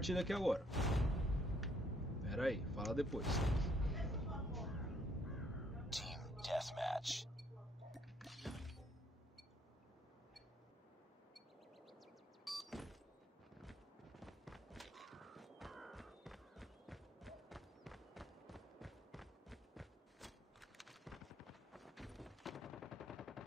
partida aqui agora. Pera aí, fala depois. Team Deathmatch.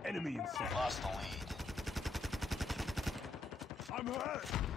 Enemy in sight. Lost the lead. I'm hurt.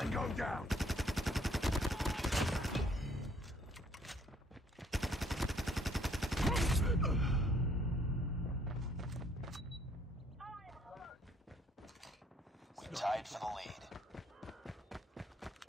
Tango down. We tied for the lead.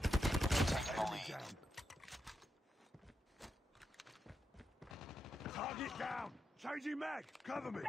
We've taken the lead. Down. Target down. Changing mag. Cover me.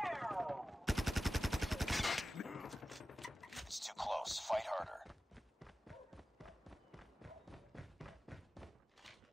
It's too close. Fight harder.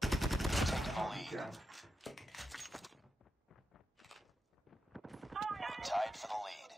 We've taken the lead. Tied for the lead.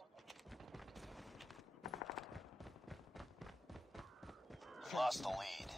Lost the lead.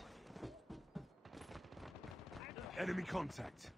Enemy contact.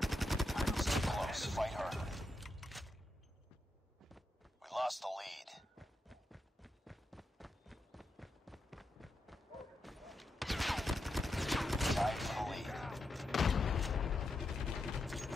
Close. Fight harder. We lost the lead. Tied for the lead.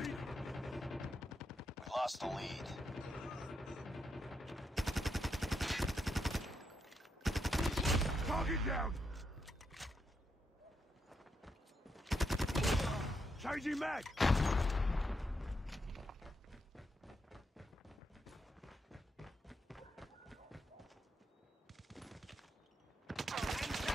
We lost the lead. Target down. Changing mag.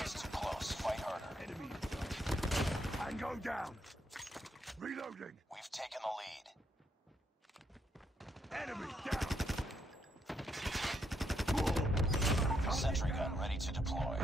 It's too close. Fight harder. Enemy. Tango down. Reloading. We've taken the lead. Enemy down. Sentry gun ready to deploy.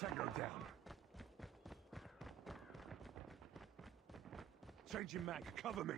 Tango down. Changing mag. Cover me.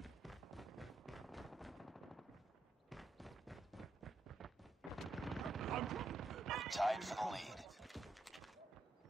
Tied for the lead.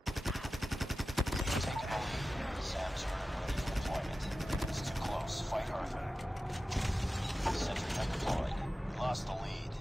We've taken the lead. Sam's ready for deployment. It's too close. Fight harder. Sentry gun deployed. We lost the lead.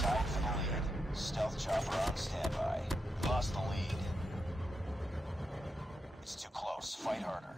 Tied for the lead. Stealth chopper on standby. We lost the lead. It's too close. Fight harder.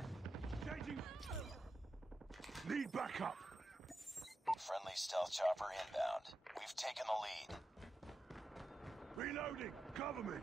Changing. Need backup. Friendly stealth chopper inbound. We've taken the lead. Reloading. Cover me.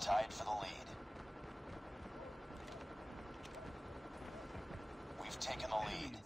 Tied for the lead. We've taken the lead.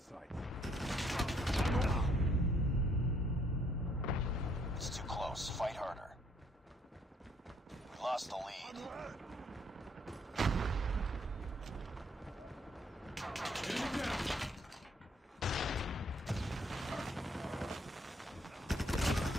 It's too close. Fight harder. We lost the lead.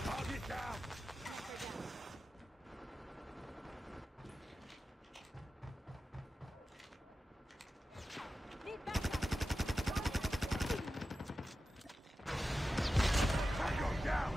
Target down. Need backup. Tango down.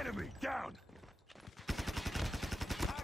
Enemy down.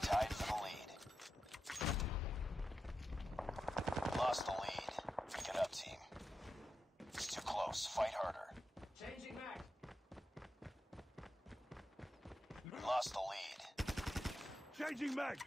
Tied for the lead. Lost the lead. Pick it up, team. It's too close. Fight harder. Changing mag. We lost the lead. Changing mag.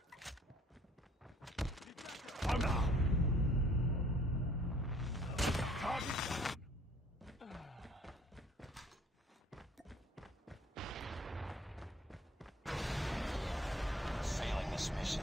transmission.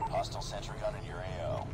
Hostile sentry gun in your AO.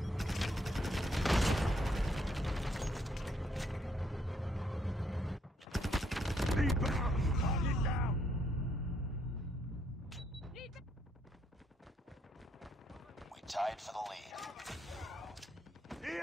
We tied for the lead.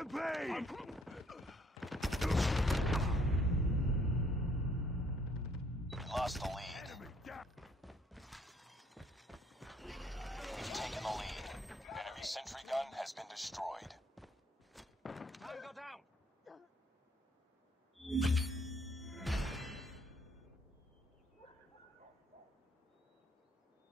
EMP! Lost the lead. Enemy. We've taken the lead. Enemy sentry gun has been destroyed. Tango down.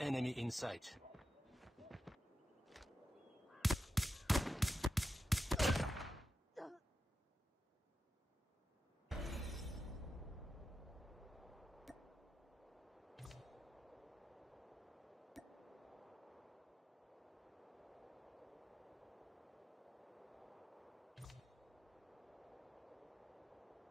Enemy in sight.